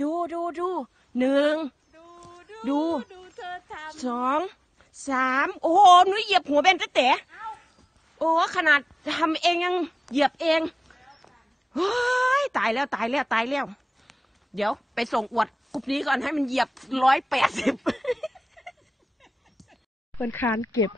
ดูดูดูหนึ่ง ดูดู ดูเธอทสองสามโอ้โหหนูเหยียบหัวเป็นตะเต๋โอ้ขนาดทำเองยังเหยียบเองเฮ้ยตายแล้วตายแล้วตายแล้ว เดี๋ยวไปส่งอวดกลุ่มนี้ก่อนให้มันเหยียบร้อยแปดสิบเพื่อนคานเก็บ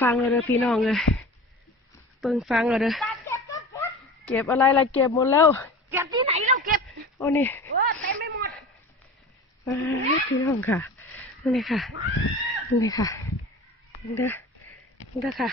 ฟังเลยเด้อพี่น้องเลยเปิงฟังเลยเด้อ เก็บอะไรล่ะเก็บหมดแล้วำเก็บที่ไหนเราเก็บโอ้นี่เออเต็มไปหมดอ่าพี่น้องค่ะนี่ค่ะนี่ค่ะนี่เด้อนี่เด้อค่ะ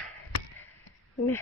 นี่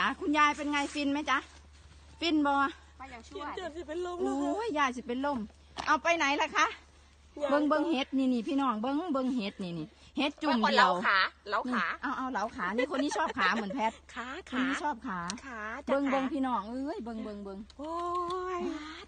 จ๋าคุณยายเป็นไงฟินไหมจ๊ะฟินบ่ป้าอยากช่วยเจ็บสิเป็นลมโอ้ยยายสิเป็นลมเอาไปไหนล่ะคะเบิ้งเบิ้งเฮ็ดนี่นี่พี่น้องเบิ้งเบิ้งเฮ็ดนี่นี่เฮ็ดจุ่มเดียวขาเล้าขาเอาเอาเหลาขานี่คนนี้ชอบขาเหมือนแพทขาคนขานี้ชอบขาขาเบิ้งเบิ้งพี่น้องเอ้ยเบิ้งเบิ้งเบิ้งโอ้ย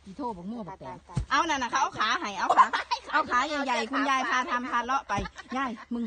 ที่โทษบอกโม่บอกแต่เอานั่นน่ะเขาเอาขาให้เอาขาเอาขาใหญ่ๆคุณยายพาทำพาเลาะไปยายมึง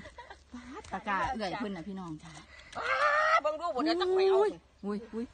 ปาดตะกร้าเอื่อยขึ้นน่ะพี่น้องจ้าเบิ่งดูบ่เดี๋ยวต้องไปเอา อุ้ยอุ้ย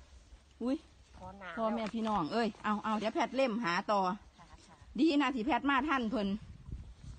อุ้ยอุ้ยพอหนาพ่อแม่พี่น้องเอ้ยเอาเอาเดี๋ยวแพทย์เล่มหาต่อ ดีนะที่แพทย์มาท่านเพิ่น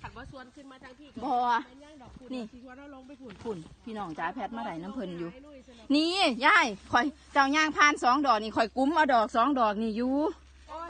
ขัดว่าสวนขึ้นมาทางพี่บอย่างดอกคุณนี่ ที่ว่าเราลงไปฝุ่นคุณพี่น้องจ๋าแพทย์มาไหนน้ำเพิ่นอยู่ นี่ยายข่อยเจ้าย่างพานสองดอกนี่ข่อยกุ้มเอาดอกสองดอกนี่อยู่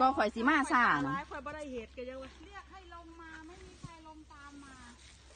ก็ข่อยสิมาซ่านะค่อยบ่ได้เหตุกันยังวะเรียกให้ลงมาไม่มีใครลงตามมา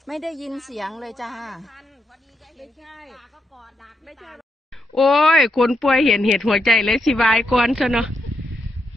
ไม่ได้ยินเสียงเลยจ้า ทันพอดีจะเห็นตาก็กอดดัก ไม่ใช่ โอ้ยคนป่วยเห็นเหตุหัวใจเลยสิวายก่อนซะเนาะ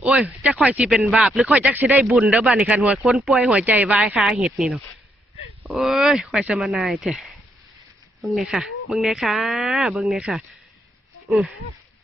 โอ้ยจะค่อยสิเป็นบาปหรือค่อยจักสิได้บุญเด้อบ้านนี่คันหัวคนป่วยหัวใจวายคาเห็ดนี่เนาะโอ้ยค่อยสมานายเถอะเบิ่งเนี่ยค่ะเบิ่งเนี่ยค่ะเบิ่งเนี่ยค่ะ อือ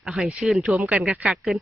เอาให้ชื่นชมกันคักๆขึ้น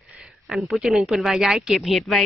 อันผู้จหนึ่งเพิ่นว่าย้ายเก็บเห็ดไว้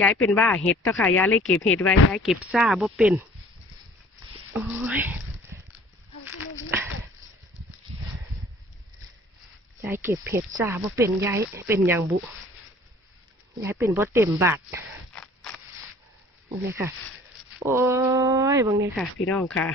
ย้ายเป็นบ้าเห็ดเท่าค่ะย้ายเลยเก็บเห็ดไว้ย้ายเก็บซ่าบ่เป็น โอ้ย ยายเก็บเห็ดจ้าบ่เป็นยายเป็นอย่างบุยายเป็นบ่เต็มบาทนี่ค่ะ โอ้ยบางนี้ค่ะ พี่น้องค่ะ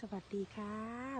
สวัสดีค่ะ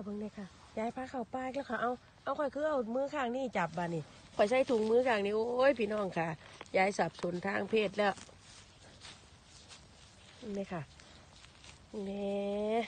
เบิ่งเลยค่ะยายพาเข้าป้ายแล้วค่ะเอาเอาข่อยคือเอามือข้างนี่จับบ่านี่ ข่อยใช้ถุงมือข้างนี้โอ้ยพี่น้องค่ะยายสับสนทางเพศแล้วนี่ค่ะนี่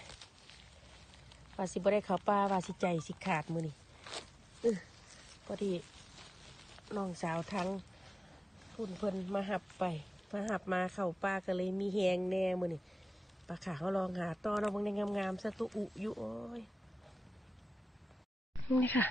ว่าสิบ่ได้เขาป้าว่าสิใจสิขาดมือนี่พอดีน้องสาวทั้งพุ่นเพิ่นมาหับไปมาหับมาเข้าป้าก็เลยมีแหงแน่มือนี่ปลาขาเขาลองหาต่อนเนาบางในงามๆสะตุอุอยู่โอ้ยนี่ค่ะ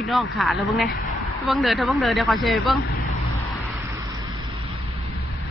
พี่น้องขาแล้วเบ้างไงเบ้างเดินเธอเบ้างเดินเดี๋ยวขอเชยเบ้าง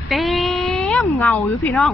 เต็มเงาอยู่พี่น้อง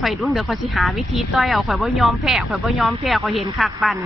ข่อยดวงเดี๋ยวขอยสิหาวิธีต้อยเอาข่อยบ่ยอมแพ้ข่อยบ่ยอมแพ้ข่อยเห็นคักปัน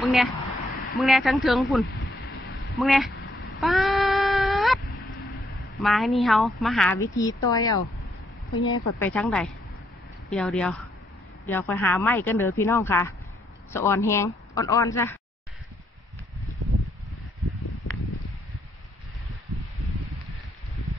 มึงเนี่ยมึงเนี่ยทั้งเทิงคุณมึงเนี่ยป๊าดมาให้นี่เฮามาหาวิธีต้อยเอาพ่อแย่ข่อยไปทั้งใดเดี๋ยวเดี๋ยวเดี๋ยวข่อยหาไม้กันเด้อพี่น้องค่ะสะอ่อนแหงอ่อนๆซะ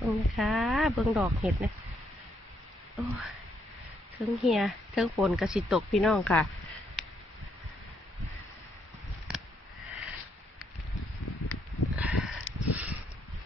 บิ่งนะคะเบิ่งดอกเห็ดนี่ยโอ้เทิงเฮียเทิงฝนกระสิตกพี่น้องค่ะ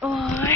โอ้ย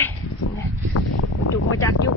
จุกมาจากยุก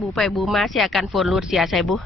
บูไปบูมาเสียกันฝนรูดเสียใส่บู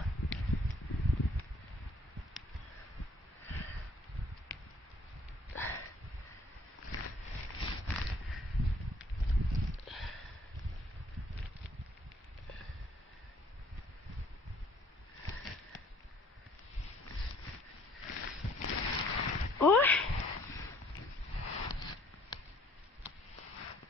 โอ้ย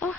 โอ้ย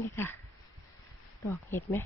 นี่ค่ะ ดอกเห็ดไหม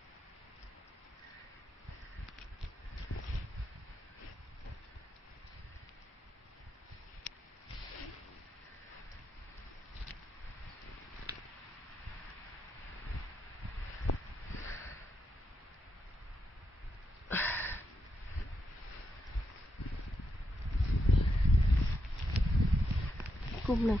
กลุ่มหนึ่ง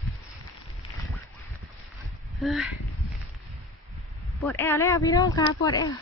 ปวดแอวแล้วพี่น้องค่ะปวดแอว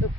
อึ๊บ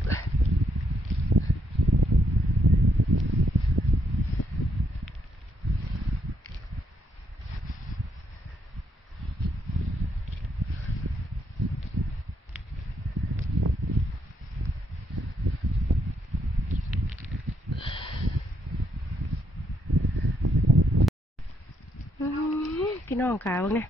อื้อหือพี่ น้องขาเบ้างเนี่ย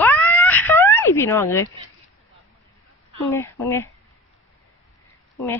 ว้ายพี่น้องเลยมึงไงมึงไงมึงไง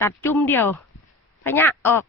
ตัดจุ่มเดียวพะยะออก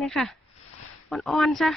นี่ค่ะอ่อนๆซะ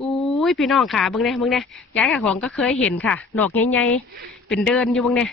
อุ้ยพี่น้องขาบ้างเนี่ยมึงเนี่ยย้ายกับของก็เคยเห็นค่ะดอกใหญ่ๆเป็นเดินอยู่บ้างเนี่ย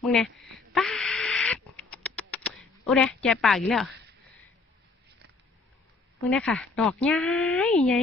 มึงเนี่ยป้าดโอ้เนี่ยแจปากอีกแล้ว มึงเนี่ยค่ะ ดอกใหญ่ใหญ่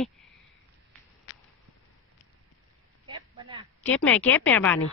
เก็บบ่น่ะเก็บแม่เก็บแม่บ้านนี่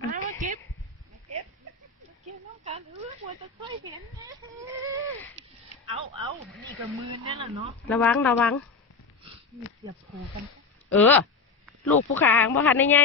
มามาเก็บมาเก็บมาเก็บน้องกันเออหัวจะค่อยเห็นนะเอาเอานี่ก็มือนั่นแหละเนาะระวังระวังมีเสียบผูกัน เออ ลูกผู้ขางบ่ทันได้ไง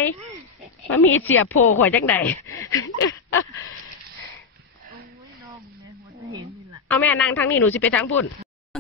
มันมีเสียบโผล่ข่อยจังได โอ้ยน้องไงหัวจะเห็นนี่แหละ เอาแม่นั่งทางนี้หนูสิไปทางพุ่น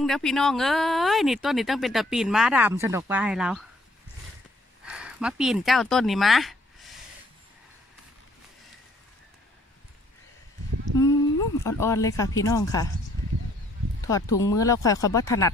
เดี๋ยวพี่น้องเอ้ยนี่ต้นนี้ต้องเป็นตะปีนม้าดำสนุกว่าให้เรามาปีนเจ้าต้นนี่มาอืมอ่อนๆเลยค่ะ พี่น้องค่ะ ถอดถุงมือแล้วค่อยค่อยบ่ถนัด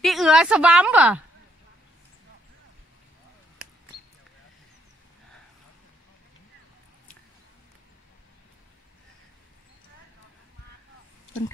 พี่เอือสวัมบ่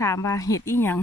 ถามว่าเห็ดอีหยัง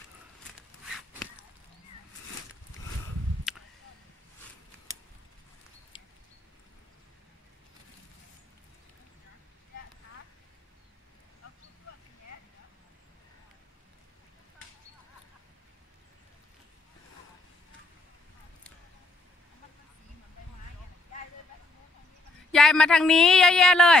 ยายมาทางนี้เยอะแยะเลย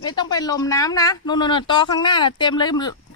ไม่ต้องไปลมน้ำนะนู่นๆตอข้างหน้าน่ะเต็มเลย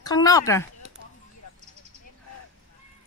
ข้างนอกน่ะ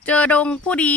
เจอดงผู้ดี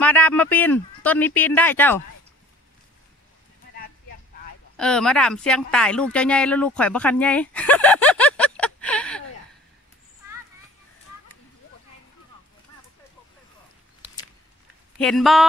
มาดามมาปีนต้นนี้ปีนได้เจ้า เออ มาดามเสียงตายลูกเจ้าใหญ่แล้วลูกข่อยบ่คันใหญ่เห็นบอ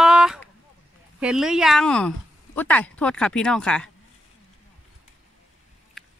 เห็นหรือยัง อุ้ยตาย โทษค่ะพี่น้องค่ะ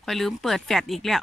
คอยลืมเปิดแฟลชอีกแล้ว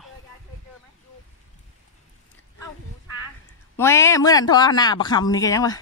แหว้เมื่อนั้นทอหน้าประคำนี่กันยังวะ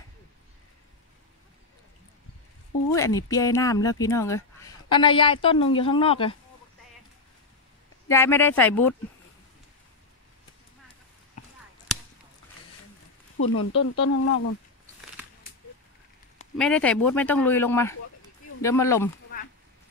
อุ้ยอันนี้เปียน้ำแล้วพี่น้องเอ้ยตอนนายายต้นนึงอยู่ข้างนอกอะยายไม่ได้ใส่บูทหุ่นหุ่นต้นต้นข้างนอกนู่น ไม่ได้ใส่บูทไม่ต้องลุยลงมา เดี๋ยวมาลม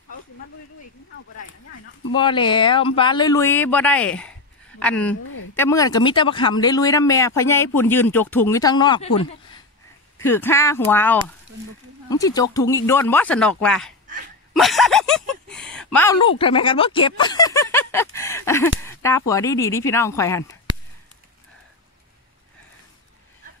เขาสิมันลุยๆขึ้นเข้าบ่ได้นะยายเนาะบ่แล้วป้าลุยลุยๆบ่ได้ อัน แต่เมื่อนก็มีแต่บักหำได้ลุยน้ำแม่พะไยพุ่นยืนจกถุงอยู่ทั้งนอกพุ่นถือข้าหัวเอามึงสิจกถุงอีกโดนบ่สนอกว่ะมาเอาลูกทำไมกันว่าเก็บตาผัวดีดีดิพี่น้องคอยหัน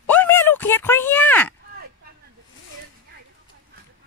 โอ้ยแม่ลูกเห็ดคอยเฮีย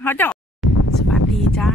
เขาจะสวัสดีจ้า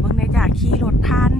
เบิ่งในจ่าขี่รถผ่าน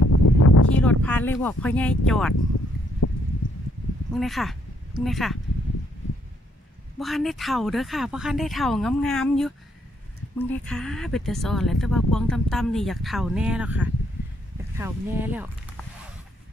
ขี่รถผ่านเลยบอกพ่อใหญ่จอดมึงเนี่ยค่ะมึงเนี่ยค่ะบ่คันได้เท่าเด้อค่ะบ่คันได้เท่างามๆอยู่มึงเนี่ยค่ะเป็นแต่ซอนแหละแต่ว่าพวงต่ำๆนี่อยากเท่าแน่แล้วค่ะอยากเท่าแน่แล้ว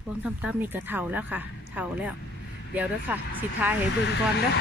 พวงต่ำๆนี่ก็เท่าแล้วค่ะ เท่าแล้ว เดี๋ยวเด้อค่ะ สิทายให้เบิ่งก่อนเด้อ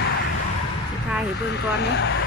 สิทายให้เบิ่งก่อนเด้อ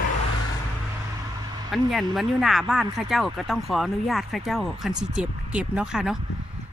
มันหยันมันอยู่หน้าบ้านข้าเจ้าก็ต้องขออนุญาตข้าเจ้า คันสิเจ็บเก็บเนาะค่ะเนาะ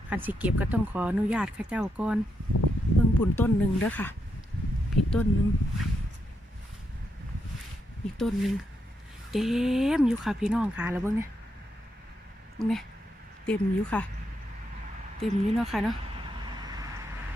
คันสิเก็บก็ต้องขออนุญาตข้าเจ้าก่อนเบิ่งปุ่นต้นหนึ่งเด้อค่ะ ผิดต้นหนึ่งอีกต้นหนึ่งเต็มอยู่ค่ะพี่น้องค่ะแล้วเบิ่งเนี่ยเบิ่งเนี่ยเต็มอยู่ค่ะ เต็มอยู่เนาะค่ะเนาะ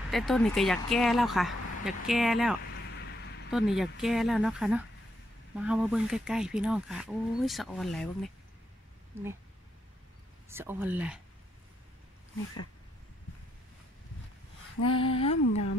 แต่ต้นนี้ก็อยากแก้แล้วค่ะ อยากแก้แล้ว ต้นนี้อยากแก้แล้วเนาะค่ะเนาะ มาเอามาเบิ่งใกล้ๆพี่น้องค่ะ โอ้ยสะออนไหลบ้างเนี่ยนี่สะออนไหลนี่ค่ะ งามงาม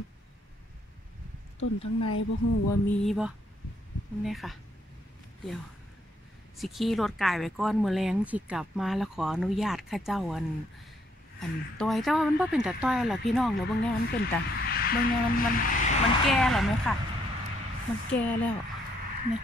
ต้นทั้งในบ่หูว่ามีบ่นี่ค่ะ เดี๋ยว สิขี่รถกายไว้ก่อนมือแรงสิกลับมาแล้วขออนุญาตข้าเจ้าอัน อันต้อยแต่ว่ามันบ่เป็นแต่ต้อยหรอพี่น้องเนาะบางแง่มันเป็นแต่บางแง่มันมันมันแก่แล้วไหมค่ะ มันแก่แล้วเนี่ย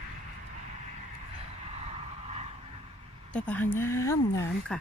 แต่ว่างามงามค่ะ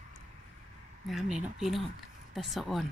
งามเลยเนาะพี่น้องแต่สะอ่อน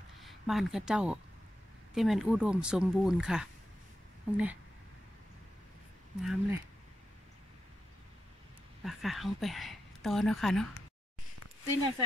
บ้านเข้าเจ้าที่มันอุดมสมบูรณ์ค่ะตรงเนี้ยงามเลยปค่ะเอาไปต่อเนาะค่ะเนาะ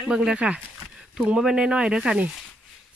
เบิ่งเลยค่ะ ถุงมันเป็นน้อยๆเด้อค่ะนี่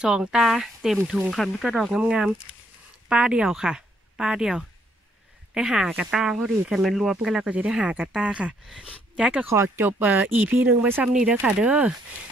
สองตาเต็มถุงค่ะมันก็ดอกงามๆป้าเดียวค่ะ ป้าเดียว ได้หากระตาพอดีคันมันรวมกันแล้วก็จะได้หากระตาค่ะยายก็ขอจบเอ่ออีพีหนึ่งไว้ซ้ำนี้เด้อค่ะเด้อ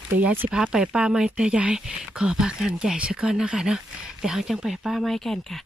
เดี๋ยวยายสิพาไปป้าไม้แต่ยายขอพักงานใหญ่ซะก่อนนะคะเนาะเดี๋ยวเราจังไปป้าไม้กันค่ะ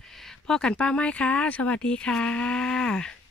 พ่อกันป้าไม้ค่ะ สวัสดีค่ะ